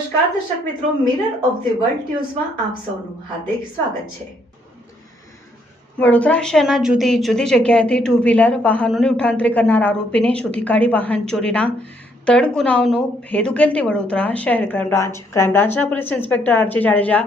નમસ્કાર, દર્શક મિત્રો મિરર ઓફ ધી વર્લ્ડ ન્યૂઝમાં આપ સૌનું હાર્દિક સ્વાગત છે. વડોદરા શહેરના જુદી જુદી જગ્યાએથી ટુ વ્હીલર વાહનોની ઉઠાંતરી કરનાર આરોપીને શોધી કાઢી વાહન ચોરીના ત્રણ ગુનાઓનો ભેદ ઉકેલતી વડોદરા શહેર ક્રાઇમ બ્રાન્ચ. ક્રાઇમ બ્રાન્ચના પોલીસ ઇન્સ્પેક્ટર આરજે જાડેજા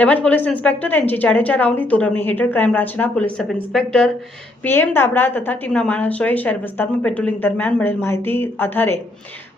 તેમજ પોલીસ ઇન્સ્પેક્ટર એનજી જાડેજા રાવની તોરવણી હેઠળ ક્રાઇમ બ્રાન્ચના police sub inspector PM Dabda તથા ટીમના માણસોએ શહેર વિસ્તારમાં પેટ્રોલિંગ દરમિયાન મળેલ માહિતી આધારે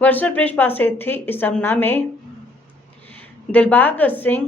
વરસર બ્રિજ પાસેથી ઇસમ નામે દિલબાગ સિંહ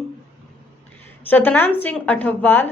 સતનામ સિંહ અઠવાલ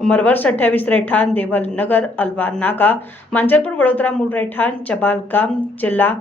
ઉંમર વર્ષ અઠ્યાવીસ રહેઠાણ દેવલનગર અલવા નાકા માંજરપુર વડોદરા મૂળ રહેઠાણ ચબાલ ગામ જિલ્લા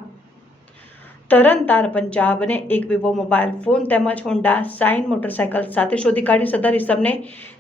તરણતાર પંજાબને એક વિવો મોબાઈલ ફોન તેમજ હોન્ડા સાઇન મોટરસાયકલ સાથે શોધી કાઢી સદર ઇસમને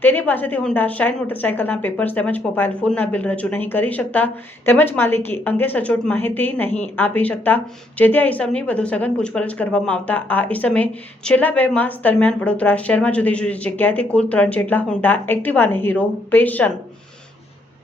તેની પાસેથી હોન્ડા શાઇન મોટરસાયકલના પેપર્સ તેમજ મોબાઈલ ફોનના બિલ રજૂ નહીં કરી શકતા. તેમજ માલિકી અંગે સચોટ માહિતી નહીં આપી શકતા. જેથી આ ઇસમની વધુ સઘન પૂછપરછ કરવામાં આવતા. આ ઇસમે છેલ્લા બે માસ દરમિયાન વડોદરા શહેરમાં જુદી જુદી જગ્યાએથી કુલ ત્રણ જેટલા હોન્ડા એક્ટિવા અને હીરો પેશન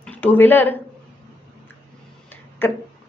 ટુ વ્હીલર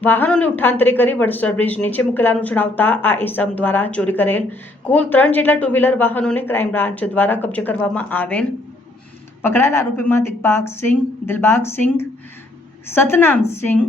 વાહનોની ઉઠાંતરી કરી વડસર બ્રિજ નીચે મૂકેલાનું જણાવતા આ ઇસમ દ્વારા ચોરી કરેલ કુલ ત્રણ જેટલા ટુ વ્હીલર વાહનોને ક્રાઇમ બ્રાન્ચ દ્વારા કબજે કરવામાં આવેલ. પકડાયેલ આરોપીમાં દિલબાગ દિલબાગસિંહ દિલબાગ સિંહ, સતનામ સિંહ,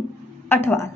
અઠવાલ.